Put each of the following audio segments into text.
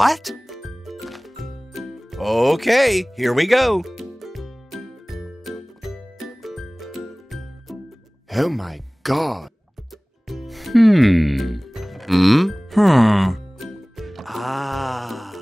What? Okay, here we go. Oh my god. Hmm. Hmm? Hmm. Ah.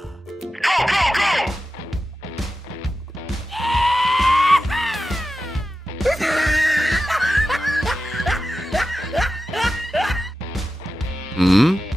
Hmm?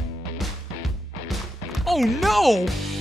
No!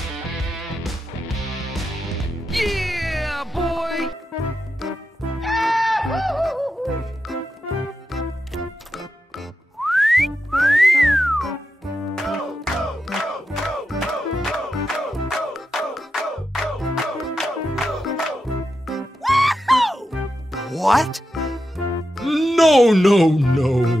What?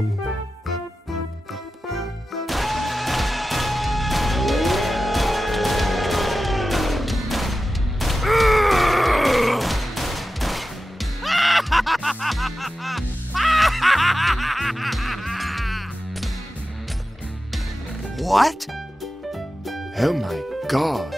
Oh my god.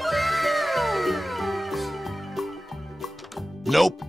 Nope.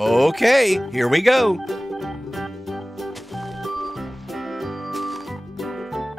Okay, here we go.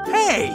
Hey!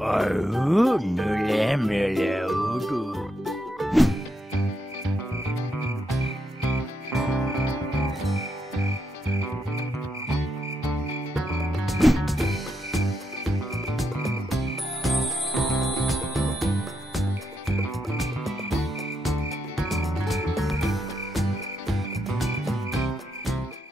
oh, mule, mule, udu.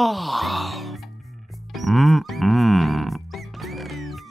Oh. Mm-mm.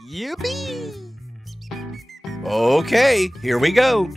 Yippee! Okay, here we go.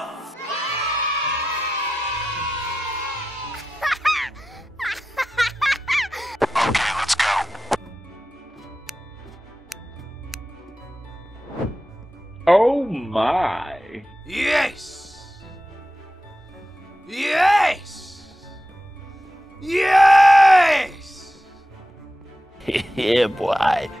Yeah, boy.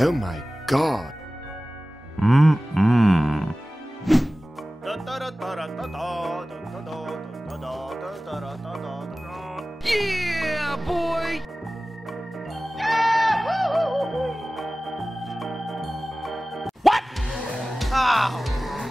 Oh my god. Mm-mm.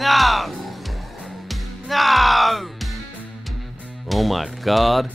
No! No! Oh my god.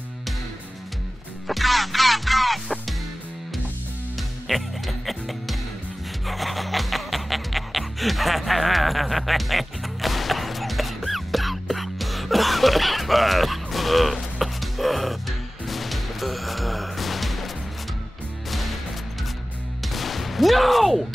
No!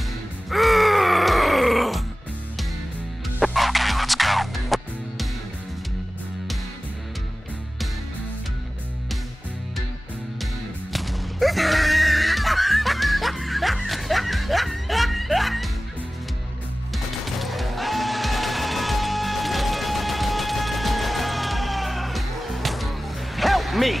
Me!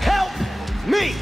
Help me!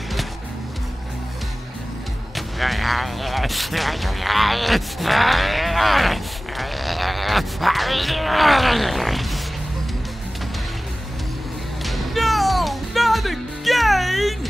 No! Not again!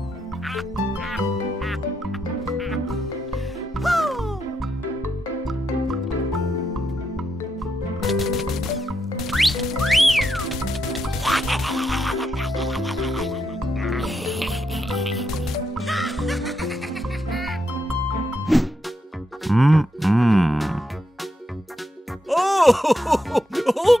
Oh, oh,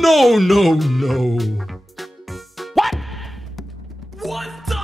No, no, no. What? What the?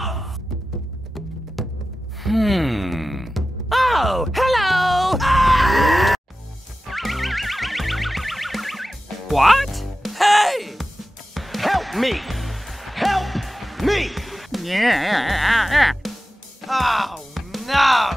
Hmm. Oh, hello! What? Oh, no!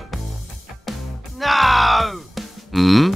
No! Hmm?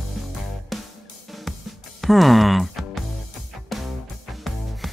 Hmm.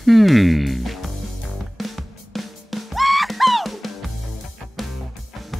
Hmm.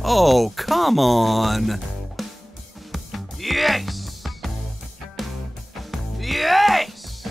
Oh, come on. Yes! Yes!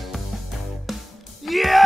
Yes!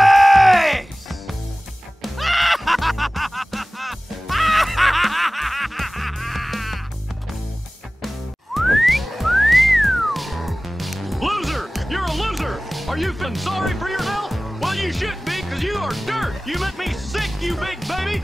You're a loser! Are you feeling sorry for yourself? Well, you shouldn't be, because you are dirt! You make me sick, you big baby!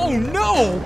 Oh, no!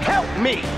Help me!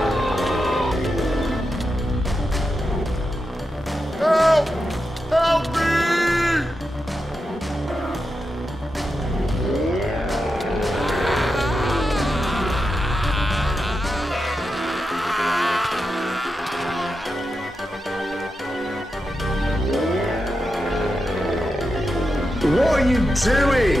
What are you doing?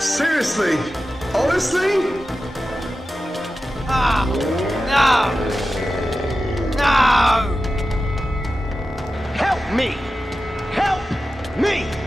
Seriously? Honestly? Oh, no! No! Help me! Help me!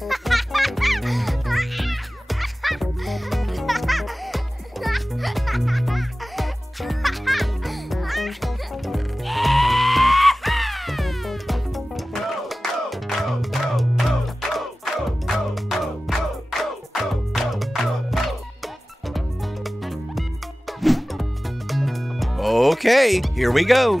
Okay, here we go.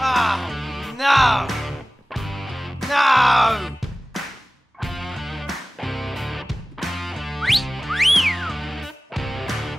Oh, no! No!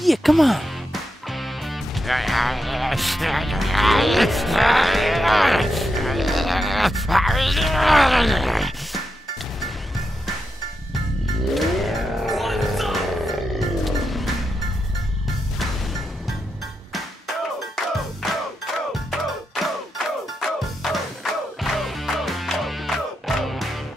Yeah, come on.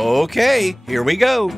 Okay, here we go.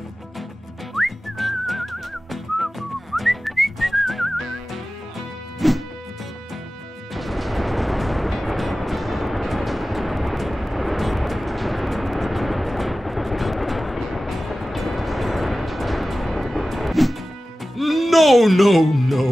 No, no, no.